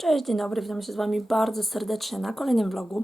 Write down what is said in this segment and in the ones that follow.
Cześć, dzień dobry, witam się z Wami bardzo serdecznie na kolejnym vlogu.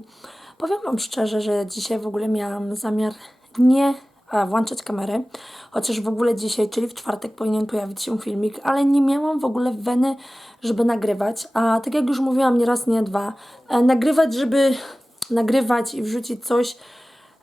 Powiem Wam szczerze, że dzisiaj w ogóle miałam zamiar nie e, włączać kamery, chociaż w ogóle dzisiaj, czyli w czwartek powinien pojawić się filmik, ale nie miałam w ogóle weny, żeby nagrywać, a tak jak już mówiłam nie raz, nie dwa, e, nagrywać, żeby nagrywać i wrzucić coś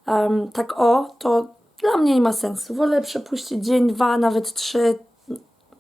em, tak o, to dla mnie nie ma sensu. Wolę przepuścić dzień, dwa, nawet trzy,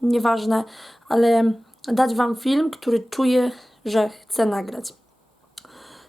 nieważne, ale dać Wam film, który czuję, że chcę nagrać.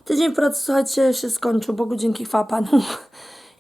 Tydzień pracy, słuchajcie, się skończył, Bogu dzięki chwała Panu.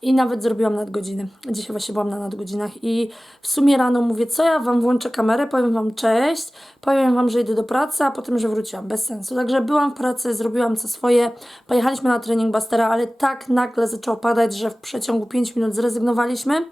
I nawet zrobiłam nadgodziny. Dzisiaj właśnie byłam na nadgodzinach i w sumie rano mówię, co ja Wam włączę kamerę, powiem Wam cześć, powiem Wam, że idę do pracy, a potem, że wróciłam. Bez sensu. Także byłam w pracy, zrobiłam co swoje, pojechaliśmy na trening Bastera, ale tak nagle zaczęło padać, że w przeciągu 5 minut zrezygnowaliśmy.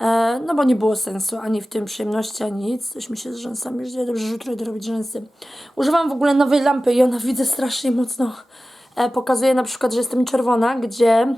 E, no bo nie było sensu ani w tym przyjemności, ani nic. Coś mi się z rzęsami już dzieje, dobrze, że jutro idę robić rzęsy. Używam w ogóle nowej lampy i ona widzę strasznie mocno. E, pokazuje na przykład, że jestem czerwona, gdzie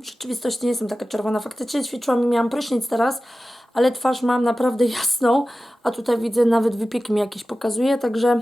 w rzeczywistości nie jestem taka czerwona. Faktycznie ćwiczyłam i miałam prysznic teraz, ale twarz mam naprawdę jasną, a tutaj widzę nawet wypieki mi jakieś pokazuje, także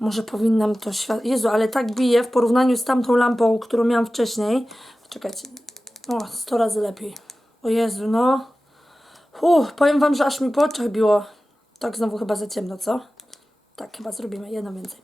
może powinnam to świat... Jezu, ale tak bije w porównaniu z tamtą lampą, którą miałam wcześniej. Czekajcie. O, 100 razy lepiej. O Jezu, no. Uff, powiem Wam, że aż mi po oczach biło. Tak znowu chyba za ciemno, co? Tak, chyba zrobimy jedno więcej.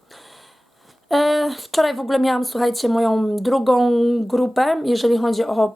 E, wczoraj w ogóle miałam, słuchajcie, moją drugą grupę, jeżeli chodzi o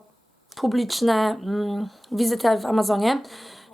publiczne mm, wizyty w Amazonie.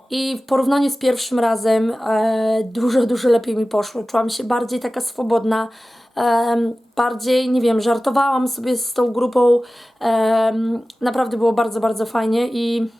I w porównaniu z pierwszym razem e, dużo, dużo lepiej mi poszło. Czułam się bardziej taka swobodna, em, bardziej, nie wiem, żartowałam sobie z tą grupą. em, naprawdę było bardzo, bardzo fajnie i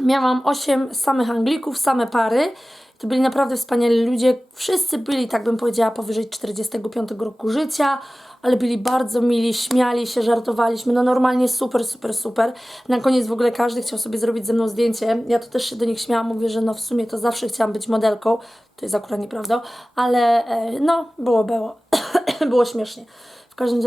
miałam 8 samych Anglików, same pary. To byli naprawdę wspaniali ludzie. Wszyscy byli, tak bym powiedziała, powyżej 45 roku życia, ale byli bardzo mili, śmiali się, żartowaliśmy. No normalnie super, super, super. Na koniec w ogóle każdy chciał sobie zrobić ze mną zdjęcie. Ja to też się do nich śmiałam, mówię, że no w sumie to zawsze chciałam być modelką. To jest akurat nieprawda, ale e, no było, było. było śmiesznie. W każdym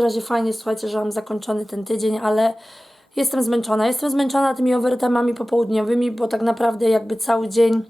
razie fajnie, słuchajcie, że mam zakończony ten tydzień, ale jestem zmęczona. Jestem zmęczona tymi overtime'ami popołudniowymi, bo tak naprawdę jakby cały dzień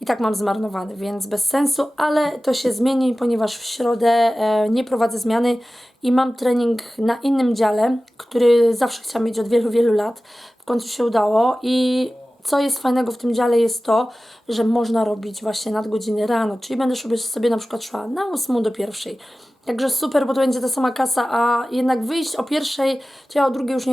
i tak mam zmarnowany, więc bez sensu, ale to się zmieni, ponieważ w środę e, nie prowadzę zmiany i mam trening na innym dziale, który zawsze chciałam mieć od wielu, wielu lat. W końcu się udało i co jest fajnego w tym dziale jest to, że można robić właśnie nadgodziny rano, czyli będę sobie, sobie na przykład szła na 8 do pierwszej. Także super, bo to będzie ta sama kasa, a jednak wyjść o pierwszej, to ja o drugiej już nie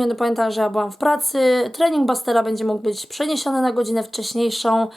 będę pamiętała, że ja byłam w pracy. Trening Bastera będzie mógł być przeniesiony na godzinę wcześniejszą.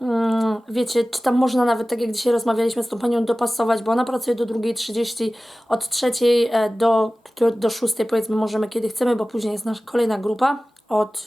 Mm, wiecie, czy tam można nawet, tak jak dzisiaj rozmawialiśmy z tą panią, dopasować, bo ona pracuje do 2.30, od 3.00 e, do, do, do 6.00 powiedzmy możemy kiedy chcemy, bo później jest nasza kolejna grupa od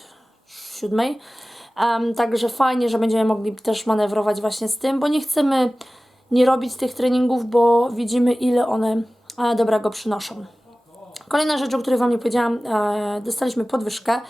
7.00. Um, także fajnie, że będziemy mogli też manewrować właśnie z tym, bo nie chcemy nie robić tych treningów, bo widzimy ile one e, dobrego przynoszą. Kolejna rzecz, o której Wam nie powiedziałam, e, dostaliśmy podwyżkę.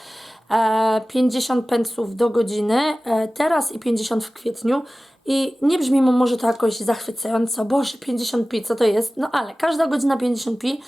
E, 50 pensów do godziny, e, teraz i 50 w kwietniu. I nie brzmi mu może to jakoś zachwycająco, boże 50 pi, co to jest? No ale każda godzina 50 pi.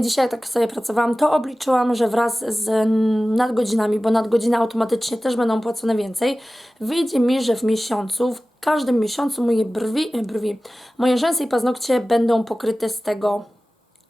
Dzisiaj tak sobie pracowałam, to obliczyłam, że wraz z nadgodzinami, bo nadgodziny automatycznie też będą płacone więcej, wyjdzie mi, że w miesiącu, w każdym miesiącu moje brwi, e, brwi moje rzęsy i paznokcie będą pokryte z tego,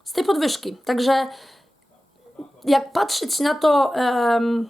z tej podwyżki. Także jak patrzeć na to em,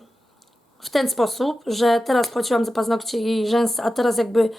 w ten sposób, że teraz płaciłam za paznokcie i rzęsy, a teraz jakby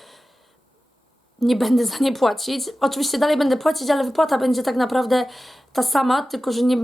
nie będę za nie płacić. Oczywiście dalej będę płacić, ale wypłata będzie tak naprawdę ta sama, tylko że nie,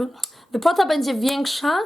wypłata będzie większa,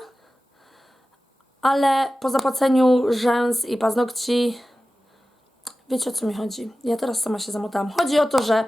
ale po zapłaceniu rzęs i paznokci wiecie o co mi chodzi. Ja teraz sama się zamotałam. Chodzi o to, że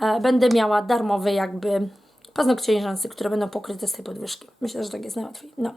e, będę miała darmowe jakby paznokcie i rzęsy, które będą pokryte z tej podwyżki. Myślę, że tak jest najłatwiej. No.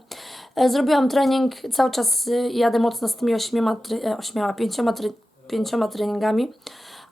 E, zrobiłam trening, cały czas y, jadę mocno z tymi ośmioma, tre- e, ośmioma pięcioma, tre- pięcioma treningami,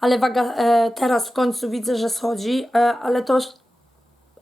ale waga e, teraz w końcu widzę, że schodzi, e, ale to już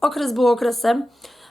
okres był okresem,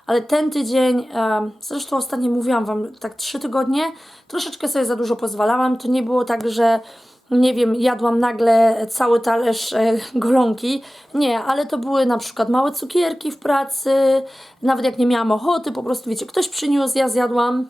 ale ten tydzień, e, zresztą ostatnio mówiłam Wam, tak trzy tygodnie, troszeczkę sobie za dużo pozwalałam. To nie było tak, że nie wiem, jadłam nagle cały talerz e, golonki. Nie, ale to były na przykład małe cukierki w pracy, nawet jak nie miałam ochoty, po prostu wiecie, ktoś przyniósł, ja zjadłam.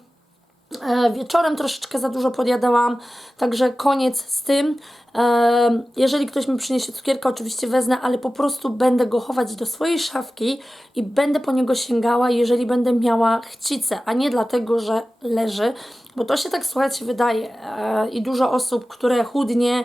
E, Wieczorem troszeczkę za dużo podjadałam, także koniec z tym. E, Jeżeli ktoś mi przyniesie cukierka, oczywiście wezmę, ale po prostu będę go chować do swojej szafki i będę po niego sięgała, jeżeli będę miała chcicę, a nie dlatego, że leży, bo to się tak słuchajcie wydaje E, i dużo osób, które chudnie.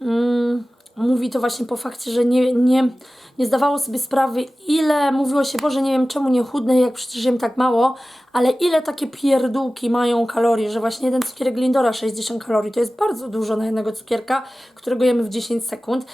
Mm, mówi to właśnie po fakcie, że nie, nie, nie zdawało sobie sprawy, ile mówiło się, Boże, nie wiem czemu nie chudnę, jak przecież jem tak mało, ale ile takie pierdółki mają kalorii, że właśnie jeden cukierek Lindora 60 kalorii, to jest bardzo dużo na jednego cukierka, którego jemy w 10 sekund.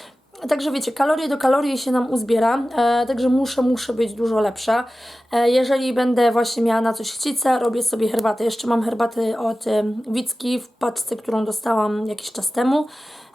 Także wiecie, kalorie do kalorii się nam uzbiera, e, także muszę, muszę być dużo lepsza. E, jeżeli będę właśnie miała na coś chcicę, robię sobie herbatę. Jeszcze mam herbaty od e, Wicki w paczce, którą dostałam jakiś czas temu.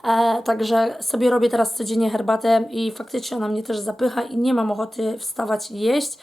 E, także sobie robię teraz codziennie herbatę i faktycznie ona mnie też zapycha i nie mam ochoty wstawać i jeść.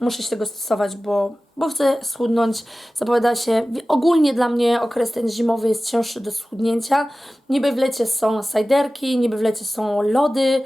Muszę się tego stosować, bo, bo chcę schudnąć. Zapowiada się, ogólnie dla mnie okres ten zimowy jest cięższy do schudnięcia. Niby w lecie są sajderki, niby w lecie są lody,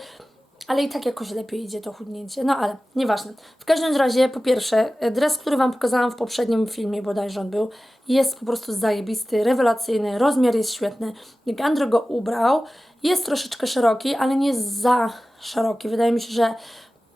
ale i tak jakoś lepiej idzie to chudnięcie. No ale nieważne. W każdym razie, po pierwsze, dres, który Wam pokazałam w poprzednim filmie, bodajże on był, jest po prostu zajebisty, rewelacyjny, rozmiar jest świetny. Jak Andrew go ubrał, jest troszeczkę szeroki, ale nie za szeroki. Wydaje mi się, że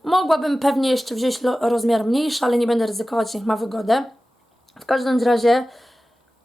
mogłabym pewnie jeszcze wziąć rozmiar mniejszy, ale nie będę ryzykować, niech ma wygodę. W każdym razie,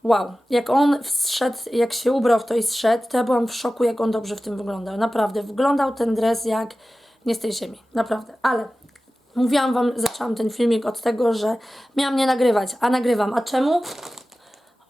wow, jak on wszedł, jak się ubrał w to i zszedł, to ja byłam w szoku, jak on dobrze w tym wyglądał. Naprawdę, wyglądał ten dres jak nie z tej ziemi, naprawdę. Ale mówiłam Wam, zaczęłam ten filmik od tego, że miałam nie nagrywać, a nagrywam. A czemu?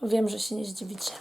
Wiem, że się nie zdziwicie.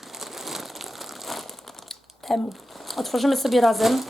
Temu. Otworzymy sobie razem,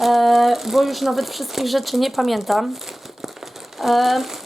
e, bo już nawet wszystkich rzeczy nie pamiętam.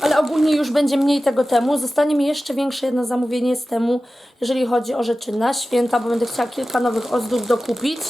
Ale ogólnie już będzie mniej tego temu. Zostanie mi jeszcze większe jedno zamówienie z temu, jeżeli chodzi o rzeczy na święta, bo będę chciała kilka nowych ozdób dokupić.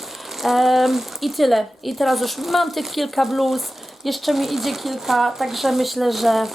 I tyle. I teraz już mam tych kilka bluz, jeszcze mi idzie kilka, także myślę, że,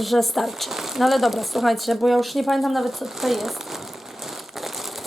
że starczy. No ale dobra, słuchajcie, bo ja już nie pamiętam nawet co tutaj jest.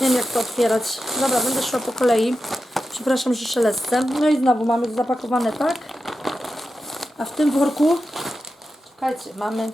Nie wiem jak to otwierać. Dobra, będę szła po kolei. Przepraszam, że szelestę. No i znowu mamy zapakowane tak. A w tym worku Słuchajcie, mamy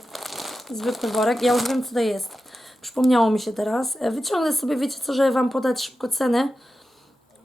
zwykły worek. Ja już wiem, co to jest. Przypomniało mi się teraz. E, Wyciągnę sobie, wiecie co, żeby Wam podać szybko ceny.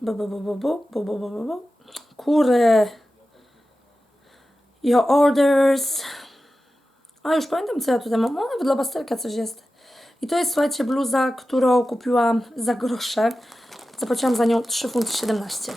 Bo, bo, bo, bo, bo, bo, bo, bo, bo. Kurde. Your orders. A, już pamiętam, co ja tutaj mam. O, nawet dla Basterka coś jest. I to jest, słuchajcie, bluza, którą kupiłam za grosze. Zapłaciłam za nią 3 funty 17.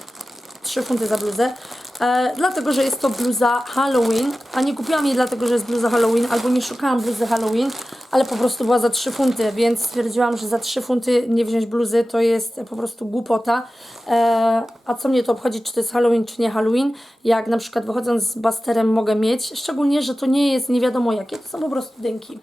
3 funty za bluzę. E, dlatego, że jest to bluza Halloween, a nie kupiłam jej dlatego, że jest bluza Halloween, albo nie szukałam bluzy Halloween, ale po prostu była za 3 funty, więc stwierdziłam, że za 3 funty nie wziąć bluzy to jest po prostu głupota. E, a co mnie to obchodzi, czy to jest Halloween, czy nie Halloween, jak na przykład wychodząc z Basterem mogę mieć, szczególnie, że to nie jest nie wiadomo jakie, to są po prostu dynki.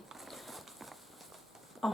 O.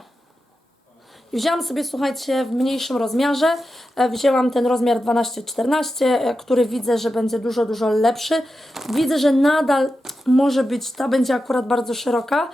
I wzięłam sobie, słuchajcie, w mniejszym rozmiarze. E, Wzięłam ten rozmiar 12-14, e, który widzę, że będzie dużo, dużo lepszy. Widzę, że nadal może być, ta będzie akurat bardzo szeroka.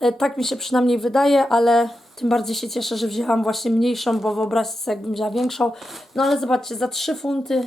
E, Tak mi się przynajmniej wydaje, ale tym bardziej się cieszę, że wzięłam właśnie mniejszą, bo wyobraźcie sobie, jakbym wzięła większą. No ale zobaczcie, za 3 funty,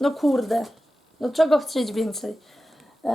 no kurde, no czego chcieć więcej?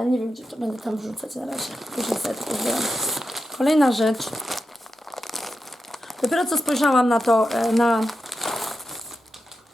Nie wiem, gdzie to będę tam wrzucać na razie. Później sobie to. Kolejna rzecz. Dopiero co spojrzałam na to, e, na...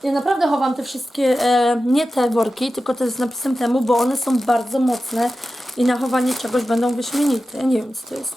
Ja naprawdę chowam te wszystkie, e, nie te worki, tylko te z napisem temu, bo one są bardzo mocne i na chowanie czegoś będą wyśmienite. Ja nie wiem, co to jest.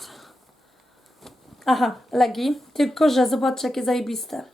Aha, legi. Tylko, że zobaczcie, jakie zajebiste.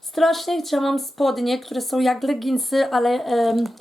Strasznie chciałam spodnie, które są jak leginsy, ale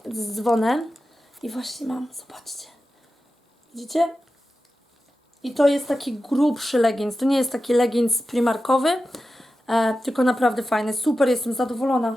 z dzwonem. I właśnie mam, zobaczcie. Widzicie? I to jest taki grubszy leggings. To nie jest taki leggings primarkowy, e, tylko naprawdę fajny. Super, jestem zadowolona.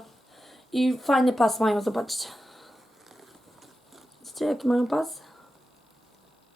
I fajny pas mają, zobaczcie. Widzicie, jaki mają pas?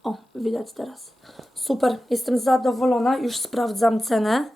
O, widać teraz. Super, jestem zadowolona. Już sprawdzam cenę,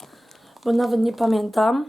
bo nawet nie pamiętam.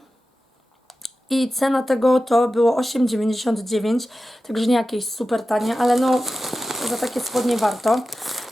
I cena tego to było 8,99, także nie jakieś super tanie, ale no za takie spodnie warto.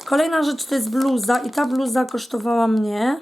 Kolejna rzecz to jest bluza i ta bluza kosztowała mnie...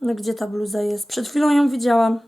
No gdzie ta bluza jest? Przed chwilą ją widziałam.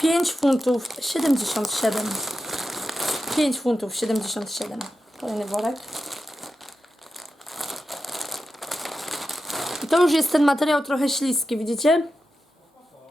5 funtów 77. 5 funtów 77. Kolejny worek. I to już jest ten materiał trochę śliski, widzicie?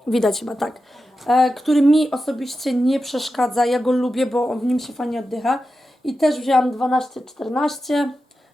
Widać chyba tak. E, który mi osobiście nie przeszkadza. Ja go lubię, bo w nim się fajnie oddycha. I też wzięłam 12-14.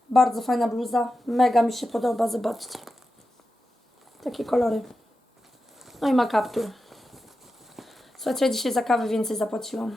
Bardzo fajna bluza. Mega mi się podoba, zobaczcie. Takie kolory. No i ma kaptur. Słuchajcie, ja dzisiaj za kawę więcej zapłaciłam.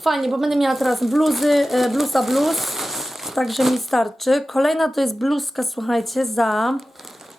Fajnie, bo będę miała teraz bluzy, e, bluza bluz. Także mi starczy. Kolejna to jest bluzka, słuchajcie, za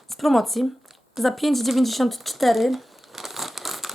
z promocji. Za 5,94.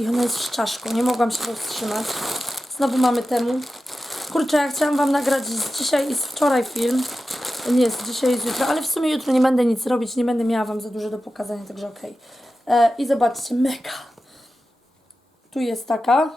I ona jest w czaszką. Nie mogłam się powstrzymać. Znowu mamy temu. Kurczę, ja chciałam Wam nagrać dzisiaj i z wczoraj film. Nie, z dzisiaj i z jutra, ale w sumie jutro nie będę nic robić, nie będę miała Wam za dużo do pokazania, także okej. E, I zobaczcie, mega. Tu jest taka.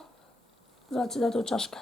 Zobaczcie na tą czaszkę.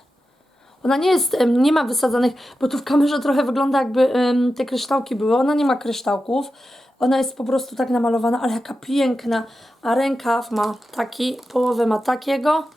Ona nie jest, nie ma wysadzonych, bo tu w kamerze trochę wygląda jakby te kryształki były. Ona nie ma kryształków. Ona jest po prostu tak namalowana, ale jaka piękna. A rękaw ma taki, połowę ma takiego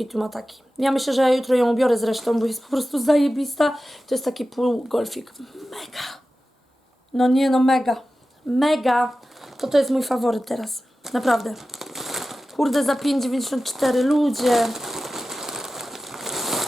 i tu ma taki. Ja myślę, że jutro ją ubiorę zresztą, bo jest po prostu zajebista. To jest taki pół golfik. Mega. No nie, no mega. Mega. To to jest mój faworyt teraz. Naprawdę. Kurde, za 5,94 ludzie.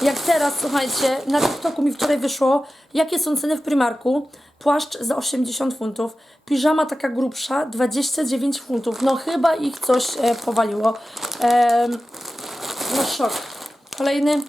Jak teraz, słuchajcie, na TikToku mi wczoraj wyszło, jakie są ceny w Primarku. Płaszcz za 80 funtów, piżama taka grubsza 29 funtów. No chyba ich coś e, powaliło. Em, no szok. Kolejny.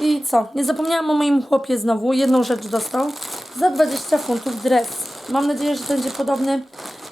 I co? Nie zapomniałam o moim chłopie znowu. Jedną rzecz dostał. Za 20 funtów dres. Mam nadzieję, że będzie podobny.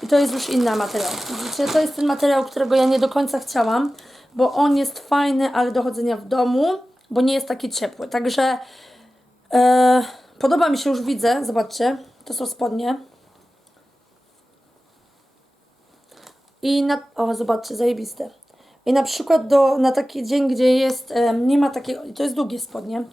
I to jest już inny materiał. Widzicie, to jest ten materiał, którego ja nie do końca chciałam, bo on jest fajny, ale do chodzenia w domu, bo nie jest taki ciepły. Także e, podoba mi się, już widzę. Zobaczcie, to są spodnie. I na, o, zobaczcie, zajebiste. I na przykład do, na taki dzień, gdzie jest, nie ma takiego, to jest długie spodnie,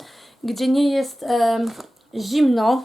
gdzie nie jest zimno,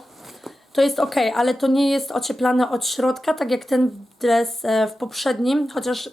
to jest ok, ale to nie jest ocieplane od środka, tak jak ten dres e, w poprzednim, chociaż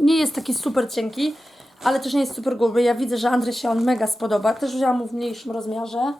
nie jest taki super cienki, ale też nie jest super gruby. Ja widzę, że Andrzej się on mega spodoba. Też wzięłam mu w mniejszym rozmiarze.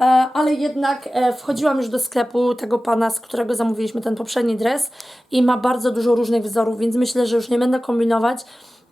E, ale jednak e, wchodziłam już do sklepu tego pana, z którego zamówiliśmy ten poprzedni dres i ma bardzo dużo różnych wzorów, więc myślę, że już nie będę kombinować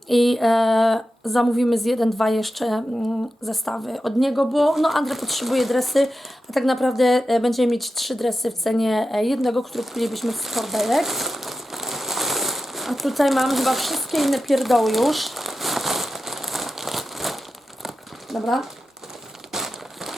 i e, zamówimy z jeden, dwa jeszcze mm, zestawy od niego, bo no Andrzej potrzebuje dresy, a tak naprawdę e, będziemy mieć trzy dresy w cenie jednego, który kupilibyśmy w Sport Direct. A tutaj mam chyba wszystkie inne pierdoły już. Dobra.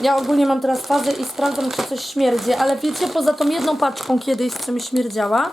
Ja ogólnie mam teraz fazę i sprawdzam, czy coś śmierdzi, ale wiecie, poza tą jedną paczką kiedyś, co mi śmierdziała,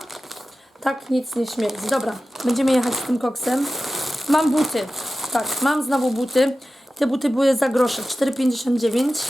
tak nic nie śmierdzi. Dobra, będziemy jechać z tym koksem. Mam buty. Tak, mam znowu buty. Te buty były za grosze, 4,59.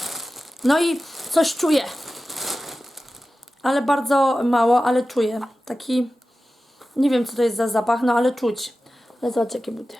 No i coś czuję. Ale bardzo mało, ale czuję. Taki, nie wiem co to jest za zapach, no ale czuć. Ale zobaczcie jakie buty.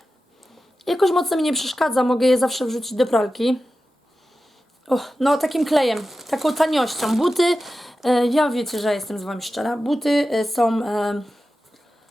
Jakoś mocno mi nie przeszkadza, mogę je zawsze wrzucić do pralki. O, no takim klejem, taką taniością. Buty, e, ja wiecie, że jestem z Wami szczera, buty e, są e,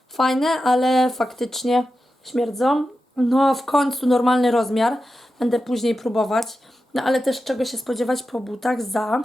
fajne, ale faktycznie śmierdzą. No w końcu normalny rozmiar, będę później próbować. No ale też czego się spodziewać po butach za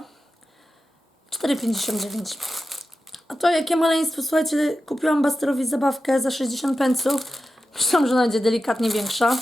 4,59. A to jakie maleństwo, słuchajcie, kupiłam Basterowi zabawkę za 60 pensów. Myślałam, że ona będzie delikatnie większa.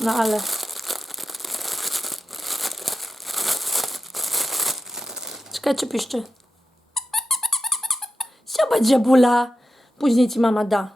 No ale Czy piszczy? Siaba dziabula. Później ci mama da.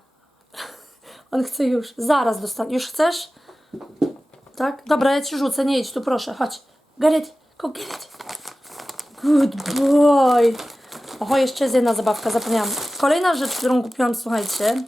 On chce już. Zaraz dostanie. Już chcesz? Tak? Dobra, ja ci rzucę. Nie idź tu, proszę. Chodź. Get it. Go get it. Good boy. Oho, jeszcze jest jedna zabawka. Zapomniałam. Kolejna rzecz, którą kupiłam, słuchajcie,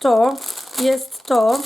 to jest to.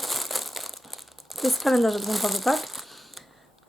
To jest kalendarz adwentowy, tak?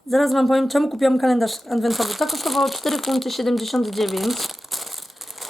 Zaraz Wam powiem, czemu kupiłam kalendarz adwentowy. To kosztowało 4 funty 79.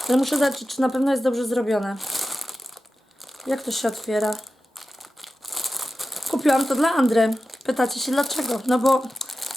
Ale muszę zobaczyć, czy na pewno jest dobrze zrobione. Jak to się otwiera? Kupiłam to dla Andry. Pytacie się dlaczego? No bo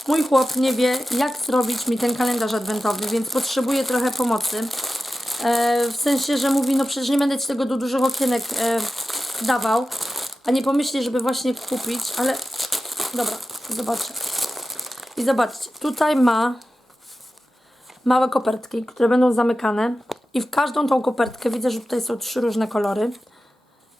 mój chłop nie wie, jak zrobić mi ten kalendarz adwentowy, więc potrzebuje trochę pomocy. E, w sensie, że mówi, no przecież nie będę Ci tego do dużych okienek e, dawał, a nie pomyśli, żeby właśnie kupić, ale dobra, zobaczę. I zobaczcie, tutaj ma małe kopertki, które będą zamykane. I w każdą tą kopertkę widzę, że tutaj są trzy różne kolory.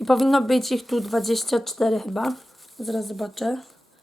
I powinno być ich tu 24 chyba. Zaraz zobaczę.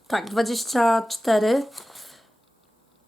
Tak, 24.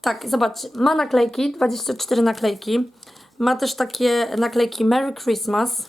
Tak, zobaczcie, ma naklejki, 24 naklejki. Ma też takie naklejki Merry Christmas.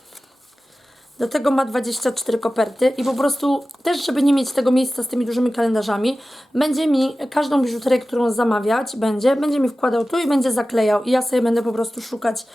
Do tego ma 24 koperty i po prostu też, żeby nie mieć tego miejsca z tymi dużymi kalendarzami, będzie mi każdą biżuterię, którą zamawiać będzie, będzie mi wkładał tu i będzie zaklejał i ja sobie będę po prostu szukać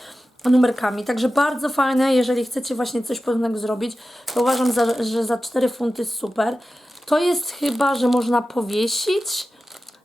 numerkami. Także bardzo fajne, jeżeli chcecie właśnie coś podobnego zrobić, to uważam, za, że za 4 funty super. To jest chyba, że można powiesić.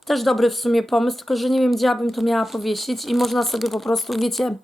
Też dobry w sumie pomysł, tylko że nie wiem, gdzie ja bym to miała powiesić i można sobie po prostu, wiecie,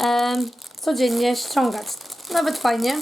e, codziennie ściągać. Nawet fajnie.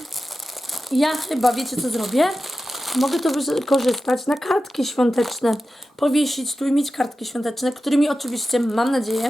Ja chyba, wiecie co zrobię? Mogę to wykorzystać na kartki świąteczne. Powiesić tu i mieć kartki świąteczne, którymi oczywiście, mam nadzieję,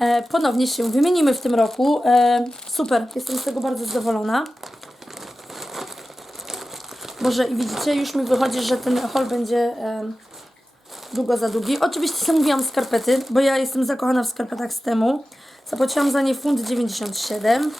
e, ponownie się wymienimy w tym roku. E, super, jestem z tego bardzo zadowolona. Boże, i widzicie, już mi wychodzi, że ten haul będzie e, długo za długi. Oczywiście zamówiłam skarpety, bo ja jestem zakochana w skarpetach z temu. Zapłaciłam za nie funt 97.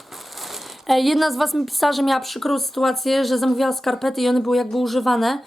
E, Jedna z Was mi pisała, że miała przykrą sytuację, że zamówiła skarpety i one były jakby używane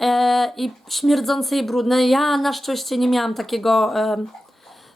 e, i śmierdzące i brudne. Ja na szczęście nie miałam takiego, e,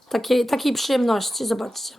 takiej, takiej przyjemności. Zobaczcie.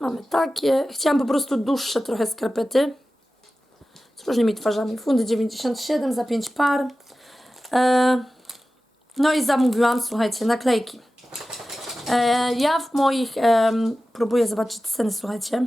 Mamy takie. Chciałam po prostu dłuższe trochę skarpety. Z różnymi twarzami. Funty 97 za 5 par. E, no i zamówiłam, słuchajcie, naklejki. E, ja w moich, em, próbuję zobaczyć ceny, słuchajcie.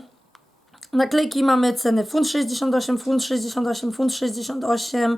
Naklejki mamy ceny funt 68, funt 68, funt 68,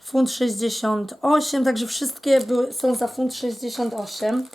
funt 68, także wszystkie były, są za funt 68.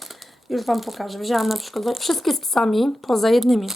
Już Wam pokażę. Wzięłam na przykład wszystkie z psami, poza jednymi.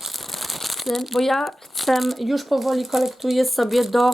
Bo ja chcę, już powoli kolektuję sobie do,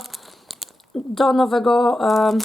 do nowego em,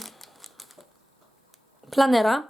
planera.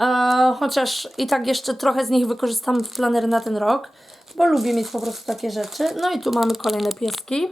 E, chociaż i tak jeszcze trochę z nich wykorzystam w planer na ten rok, bo lubię mieć po prostu takie rzeczy. No i tu mamy kolejne pieski.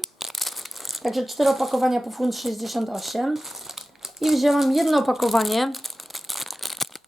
Także cztery opakowania po funt 68. I wzięłam jedno opakowanie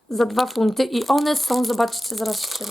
za 2 funty i one są, zobaczcie zaraz czym.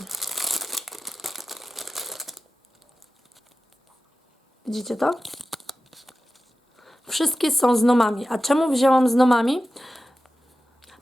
Widzicie to? Wszystkie są z nomami. A czemu wzięłam z nomami?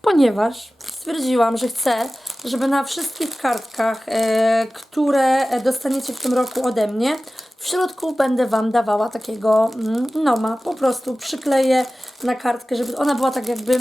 ponieważ stwierdziłam, że chcę, żeby na wszystkich kartkach, e, które dostaniecie w tym roku ode mnie, w środku będę Wam dawała takiego mm, noma. Po prostu przykleję na kartkę, żeby ona była tak jakby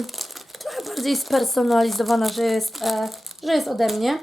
trochę bardziej spersonalizowana, że jest, e, że jest ode mnie.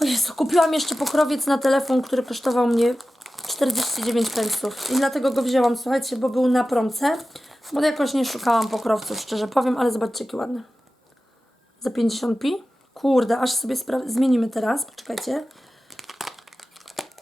O Jezu, kupiłam jeszcze pokrowiec na telefon, który kosztował mnie 49 pensów. I dlatego go wzięłam, słuchajcie, bo był na promce. Bo jakoś nie szukałam pokrowców, szczerze powiem, ale zobaczcie, jakie ładne. Za 50 pi? Kurde, aż sobie zmienimy teraz. Poczekajcie.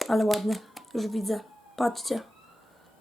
Ale ładny. Już widzę. Patrzcie.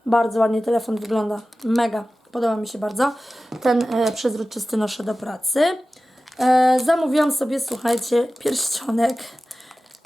Bardzo ładnie telefon wygląda. Mega. Podoba mi się bardzo. Ten e, przezroczysty noszę do pracy. E, zamówiłam sobie, słuchajcie, pierścionek.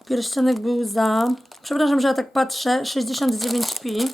Pierścionek był za... Przepraszam, że ja tak patrzę. 69 pi.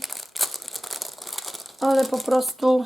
Ale po prostu...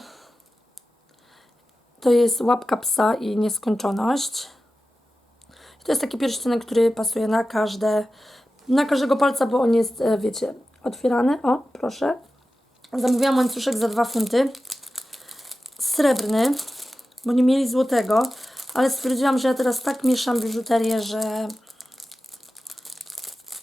To jest łapka psa i nieskończoność. To jest taki pierścionek, który pasuje na każde, na każdego palca, bo on jest, e, wiecie, otwierany. O, proszę. Zamówiłam łańcuszek za 2 funty. Srebrny, bo nie mieli złotego, ale stwierdziłam, że ja teraz tak mieszam biżuterię, że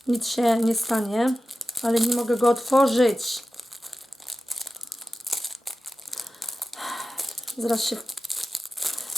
nic się nie stanie, ale nie mogę go otworzyć. Zaraz się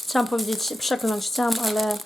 Chciałam powiedzieć, przekląć chciałam, ale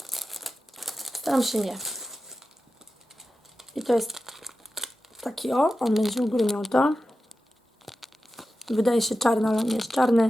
staram się nie. I to jest taki o, on będzie u góry miał to. Wydaje się czarny, ale on nie jest czarny.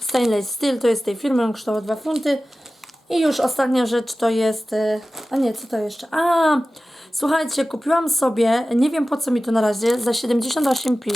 Stainless Steel to jest tej firmy, on kosztował 2 funty. I już ostatnia rzecz to jest, y, a nie, co to jeszcze? A, słuchajcie, kupiłam sobie, nie wiem po co mi to na razie, za 78 pi.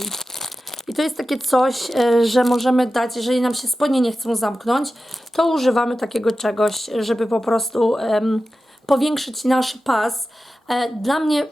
I to jest takie coś, e, że możemy dać, jeżeli nam się spodnie nie chcą zamknąć, to używamy takiego czegoś, żeby po prostu em, powiększyć nasz pas. E, Dla mnie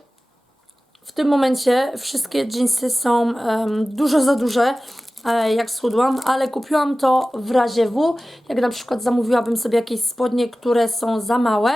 w tym momencie wszystkie dżinsy są em, dużo za duże, e, jak schudłam, ale kupiłam to w razie W, jak na przykład zamówiłabym sobie jakieś spodnie, które są za małe,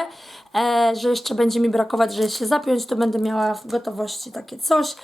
że jeszcze będzie mi brakować, żeby się zapiąć, to będę miała w gotowości takie coś.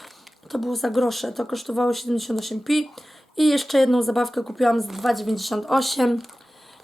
To było za grosze, to kosztowało 78 pi I jeszcze jedną zabawkę kupiłam z 2,98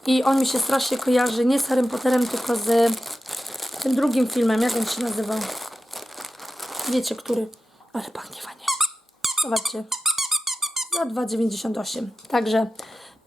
i on mi się strasznie kojarzy nie z Harry Potterem, tylko z tym drugim filmem, jak on się nazywał. Wiecie, który? Ale pachnie fajnie. Zobaczcie. Za 2,98. Także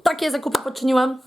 takie zakupy poczyniłam.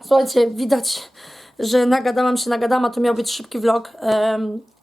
Słuchajcie, widać, że nagadałam się, nagadałam, a to miał być szybki vlog.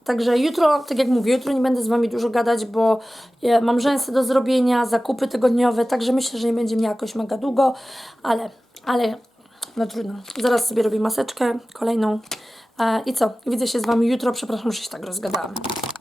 Także jutro, tak jak mówię, jutro nie będę z Wami dużo gadać, bo mam rzęsy do zrobienia, zakupy tygodniowe, także myślę, że nie będzie mnie jakoś mega długo, ale, ale no trudno. Zaraz sobie robię maseczkę, kolejną. E, I co? Widzę się z Wami jutro. Przepraszam, że się tak rozgadałam.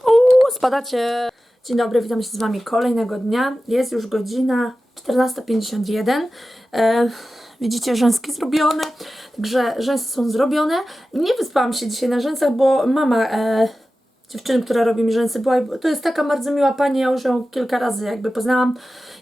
Uuu, spadacie. Dzień dobry, witam się z Wami kolejnego dnia. Jest już godzina 14.51. E, widzicie, rzęski zrobione. Także rzęsy są zrobione. Nie wyspałam się dzisiaj na rzęsach, bo mama e, dziewczyny, która robi mi rzęsy, była, to jest taka bardzo miła pani, ja już ją kilka razy jakby poznałam,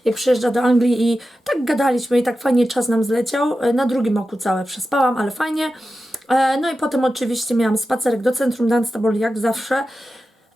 jak przyjeżdża do Anglii i tak gadaliśmy i tak fajnie czas nam zleciał. E, Na drugim oku całe przespałam, ale fajnie. E, No i potem oczywiście miałam spacerek do centrum Dunstable, jak zawsze.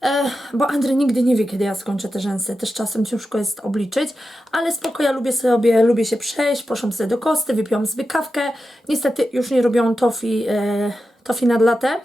E, bo Andrzej nigdy nie wie, kiedy ja skończę te rzęsy. Też czasem ciężko jest obliczyć, ale spoko, ja lubię sobie, lubię się przejść, poszłam sobie do kosty, wypiłam sobie kawkę. Niestety już nie robią tofi, e, tofi nad latę.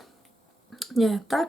Nie, tak?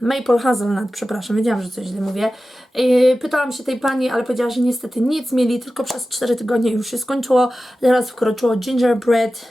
Maple Hazelnut, przepraszam, wiedziałam, że coś źle mówię. Yy, pytałam się tej pani, ale powiedziała, że niestety nic mieli, tylko przez 4 tygodnie już się skończyło. Teraz wkroczyło gingerbread,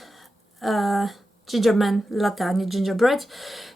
e, gingerman latte, a nie gingerbread.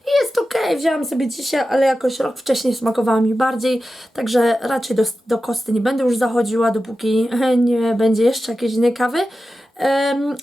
I jest okej, wzięłam sobie dzisiaj, ale jakoś rok wcześniej smakowała mi bardziej, także raczej do, do kosty nie będę już zachodziła, dopóki nie będzie jeszcze jakiejś innej kawy.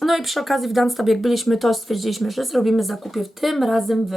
No i przy okazji w Dunstab, jak byliśmy, to stwierdziliśmy, że zrobimy zakupy tym razem w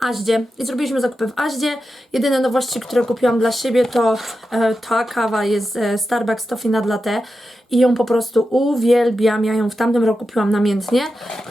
Aździe. I zrobiliśmy zakupy w Aździe. Jedyne nowości, które kupiłam dla siebie to e, ta kawa jest e, Starbucks Toffee nad latte i ją po prostu uwielbiam. Ja ją w tamtym roku kupiłam namiętnie.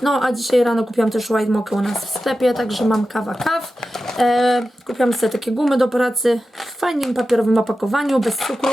No a dzisiaj rano kupiłam też white mocha u nas w sklepie, także mam kawa kaw. E, kupiłam sobie takie gumy do pracy w fajnym papierowym opakowaniu, bez cukru.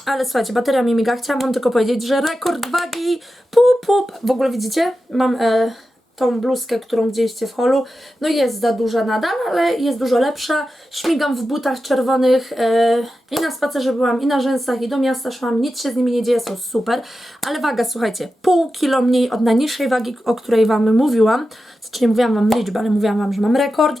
Ale słuchajcie, bateria mi miga. Chciałam wam tylko powiedzieć, że rekord wagi pup, pup. W ogóle widzicie? Mam e, tą bluzkę, którą widzieliście w holu. No jest za duża nadal, ale jest dużo lepsza. Śmigam w butach czerwonych e, i na spacerze byłam, i na rzęsach, i do miasta szłam. Nic się z nimi nie dzieje, są super. Ale waga, słuchajcie, pół kilo mniej od najniższej wagi, o której Wam mówiłam. Znaczy nie mówiłam Wam liczbę, ale mówiłam Wam, że mam rekord.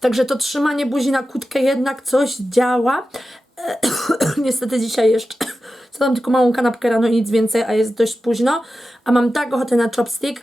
Także to trzymanie buzi na kutkę jednak coś działa. E, Niestety dzisiaj jeszcze Zadam tylko małą kanapkę rano i nic więcej, a jest dość późno. A mam tak ochotę na chopstick.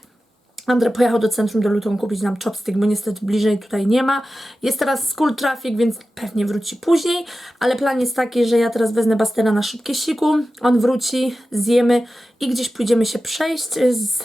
Andrzej pojechał do centrum do Luton kupić nam chopstick, bo niestety bliżej tutaj nie ma. Jest teraz school traffic, więc pewnie wróci później, ale plan jest taki, że ja teraz wezmę Bastera na szybkie siku, on wróci, zjemy i gdzieś pójdziemy się przejść,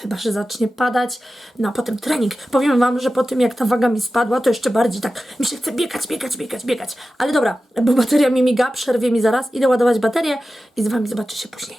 chyba, że zacznie padać. No a potem trening. Powiem Wam, że po tym jak ta waga mi spadła, to jeszcze bardziej tak mi się chce biegać, biegać, biegać, biegać. Ale dobra, bo bateria mi miga, przerwie mi zaraz, idę ładować baterię i z Wami zobaczę się później.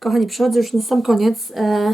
Kochani, przychodzę już na sam koniec. E,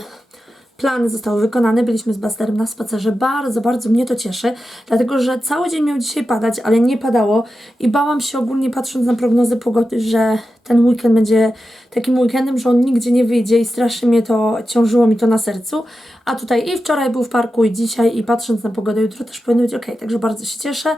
plany zostały wykonane. Byliśmy z Basterem na spacerze. Bardzo, bardzo mnie to cieszy, dlatego że cały dzień miał dzisiaj padać, ale nie padało i bałam się ogólnie patrząc na prognozy pogody, że ten weekend będzie takim weekendem, że on nigdzie nie wyjdzie i strasznie mnie to ciążyło mi to na sercu. A tutaj i wczoraj był w parku i dzisiaj i patrząc na pogodę jutro też powinno być ok, także bardzo się cieszę.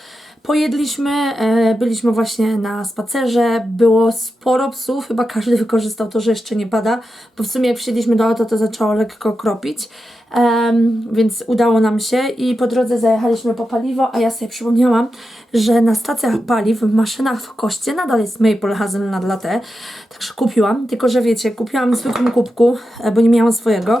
Pojedliśmy, e, byliśmy właśnie na spacerze, było sporo psów, chyba każdy wykorzystał to, że jeszcze nie pada, bo w sumie jak wsiedliśmy do auta, to zaczęło lekko kropić, Em, więc udało nam się i po drodze zajechaliśmy po paliwo, a ja sobie przypomniałam, że na stacjach paliw w maszynach w koście nadal jest Maple Hazelnut Latte, także kupiłam, tylko że wiecie, kupiłam w zwykłym kubku, e, bo nie miałam swojego,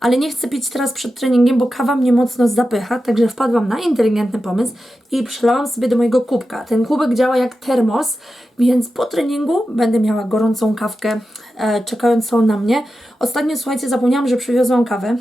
ale nie chcę pić teraz przed treningiem, bo kawa mnie mocno zapycha, także wpadłam na inteligentny pomysł i przelałam sobie do mojego kubka. Ten kubek działa jak termos, więc po treningu będę miała gorącą kawkę e, czekającą na mnie. Ostatnio, słuchajcie, zapomniałam, że przywiozłam kawę.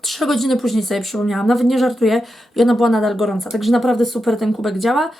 Trzy godziny później sobie przypomniałam, nawet nie żartuję i ona była nadal gorąca, także naprawdę super ten kubek działa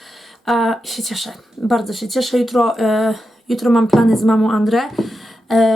i się cieszę, bardzo się cieszę. Jutro, e, jutro mam plany z mamą Andrę, e,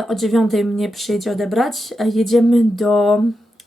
o dziewiątej mnie przyjedzie odebrać, e, jedziemy do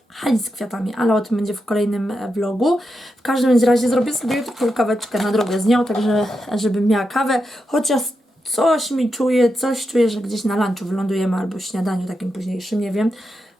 hali z kwiatami, ale o tym będzie w kolejnym e, vlogu. W każdym razie zrobię sobie jutro kaweczkę na drogę z nią, także e, żebym miała kawę, chociaż coś mi czuję, coś czuję, że gdzieś na lunchu wylądujemy albo śniadaniu takim późniejszym, nie wiem.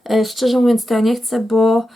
E, Szczerze mówiąc, to ja nie chcę, bo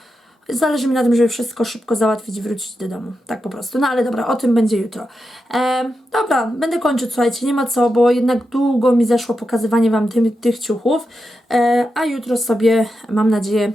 Zależy mi na tym, żeby wszystko szybko załatwić i wrócić do domu. Tak po prostu. No ale dobra, o tym będzie jutro. E, dobra, będę kończyć, słuchajcie, nie ma co, bo jednak długo mi zeszło pokazywanie Wam tych ciuchów. E, a jutro sobie, mam nadzieję,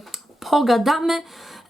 pogadamy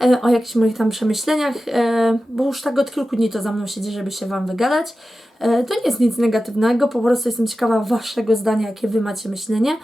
e, o jakichś moich tam przemyśleniach, e, bo już tak od kilku dni to za mną siedzi, żeby się Wam wygadać. E, to nie jest nic negatywnego, po prostu jestem ciekawa Waszego zdania, jakie Wy macie myślenie.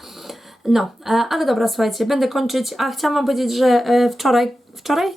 No, e, ale dobra, słuchajcie, będę kończyć. A chciałam Wam powiedzieć, że e, wczoraj, wczoraj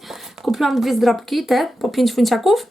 kupiłam dwie zdrabki, te po 5 funciaków,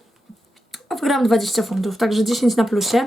a wygrałam 20 funtów, także 10 na plusie.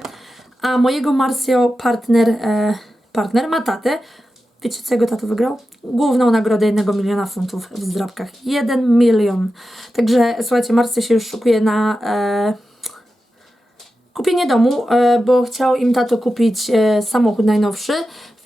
A mojego Marcio partner, e, partner ma tatę. Wiecie, co jego tato wygrał? Główną nagrodę 1 miliona funtów w zdrabkach. 1 milion. Także słuchajcie, Marcio się już szukuje na kupienie domu, bo chciał im tato kupić samochód najnowszy,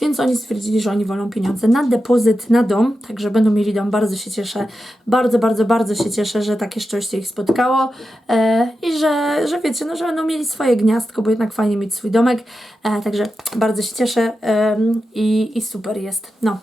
więc oni stwierdzili, że oni wolą pieniądze na depozyt na dom, także będą mieli dom. Bardzo się cieszę, bardzo, bardzo, bardzo się cieszę, że takie szczęście ich spotkało e, i że, że wiecie, no, że będą mieli swoje gniazdko, bo jednak fajnie mieć swój domek, e, także bardzo się cieszę em, i, i super jest. No,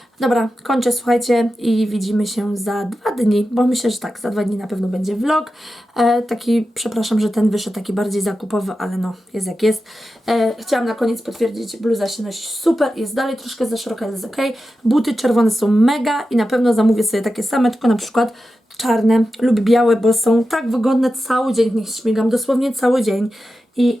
Dobra, kończę, słuchajcie i widzimy się za dwa dni, bo myślę, że tak, za dwa dni na pewno będzie vlog. E, taki, przepraszam, że ten wyszedł taki bardziej zakupowy, ale no, jest jak jest. E, chciałam na koniec potwierdzić, bluza się nosi super, jest dalej troszkę za szeroka, ale jest ok. Buty czerwone są mega i na pewno zamówię sobie takie same, tylko na przykład czarne lub białe, bo są tak wygodne cały dzień, niech śmigam dosłownie cały dzień i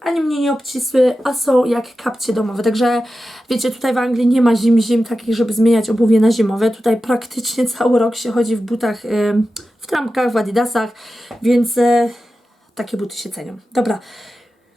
ani mnie nie obcisły, a są jak kapcie domowe. Także wiecie, tutaj w Anglii nie ma zim, zim takich, żeby zmieniać obuwie na zimowe. Tutaj praktycznie cały rok się chodzi w butach, ym, w trampkach, w adidasach, więc e, takie buty się cenią. Dobra.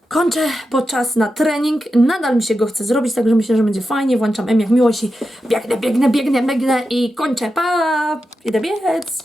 Kończę, bo czas na trening. Nadal mi się go chce zrobić, także myślę, że będzie fajnie. Włączam M jak miłość i biegnę, biegnę, biegnę, biegnę i kończę. Pa! Idę biec.